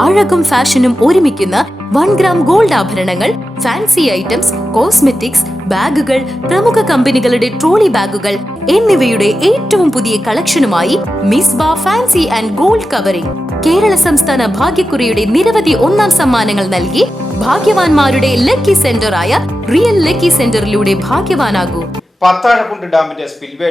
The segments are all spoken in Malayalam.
അഴകും ഫാഷനും ഒരുമിക്കുന്ന വൺ ഗ്രാം ഗോൾഡ് ആഭരണങ്ങൾ ഫാൻസി ഐറ്റംസ് കോസ്മെറ്റിക്സ് ബാഗുകൾ പ്രമുഖ കമ്പനികളുടെ ട്രോളി ബാഗുകൾ എന്നിവയുടെ ഏറ്റവും പുതിയ കളക്ഷനുമായി മിസ് ബാ fancy and gold covering. Kerala സംസ്ഥാന ഭാഗ്യക്കുറിയുടെ നിരവധി ഒന്നാം സമ്മാനങ്ങൾ നൽകി ഭാഗ്യവാന്മാരുടെ ലക്കി സെന്ററായ റിയൽ ലക്കി സെന്ററിലൂടെ ഭാഗ്യവാനാകൂ. പത്താഴക്കുണ്ട് ഡാമിന്റെ സ്പിൽവേ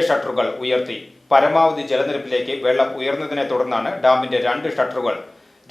ഷട്ടറുകൾ ഉയർത്തി. പരമാവധി ജലനിരപ്പിലേക്ക് വെള്ളം ഉയർന്നതിനെ തുടർന്നാണ് ഡാമിന്റെ രണ്ട് ഷട്ടറുകൾ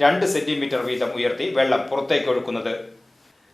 രണ്ട് സെന്റിമീറ്റർ വീതം ഉയർത്തി വെള്ളം പുറത്തേക്ക് ഒഴുക്കുന്നത്.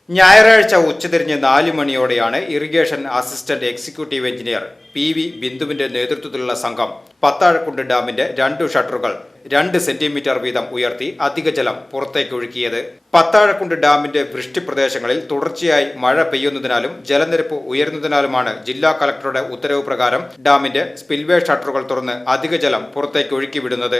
ഞായറാഴ്ച ഉച്ചതിരിഞ്ഞ് നാല് മണിയോടെയാണ് irrigation assistant executive engineer P V ബിന്ദുവിന്റെ നേതൃത്വത്തിലുള്ള സംഘം പത്താഴക്കുണ്ട് ഡാമിന്റെ രണ്ടു ഷട്ടറുകൾ രണ്ട് സെന്റിമീറ്റർ വീതം ഉയർത്തി അധിക ജലം പുറത്തേക്ക് ഒഴുക്കിയത്. പത്താഴക്കുണ്ട് ഡാമിന്റെ വൃഷ്ടി പ്രദേശങ്ങളിൽ തുടർച്ചയായി മഴ പെയ്യുന്നതിനാലും ജലനിരപ്പ് ഉയരുന്നതിനാലുമാണ് ജില്ലാ കളക്ടറുടെ ഉത്തരവ് പ്രകാരം ഡാമിന്റെ സ്പിൽവേ ഷട്ടറുകൾ തുറന്ന് അധിക ജലം പുറത്തേക്ക് ഒഴുക്കിവിടുന്നത്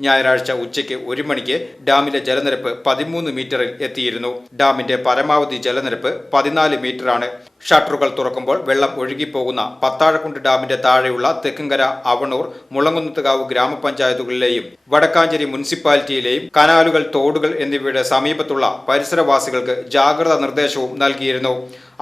ഞായറാഴ്ച ഉച്ചയ്ക്ക് ഒരു മണിക്ക് ഡാമിലെ ജലനിരപ്പ് പതിമൂന്ന് മീറ്ററിൽ എത്തിയിരുന്നു. ഡാമിന്റെ പരമാവധി ജലനിരപ്പ് പതിനാല് മീറ്ററാണ്. ഷട്ടറുകൾ തുറക്കുമ്പോൾ വെള്ളം ഒഴുകിപ്പോകുന്ന പത്താഴക്കുണ്ട് ഡാമിന്റെ താഴെയുള്ള തെക്കുംകര അവണൂർ മുളങ്കുന്നത്തുകാവ് ഗ്രാമപഞ്ചായത്തുകളിലെയും വടക്കാഞ്ചേരി മുനിസിപ്പാലിറ്റിയിലെയും കനാലുകൾ തോടുകൾ എന്നിവയുടെ സമീപത്തുള്ള പരിസരവാസികൾക്ക് ജാഗ്രതാ നിർദ്ദേശവും നൽകിയിരുന്നു.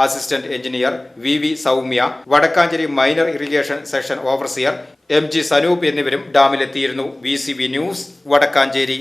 Assistant engineer V V Soumya Vadakkanchery minor irrigation section overseer M G Sanoop എന്നിവരും ഡാമിലെത്തിയിരുന്നു. V C B news Vadakkanchery.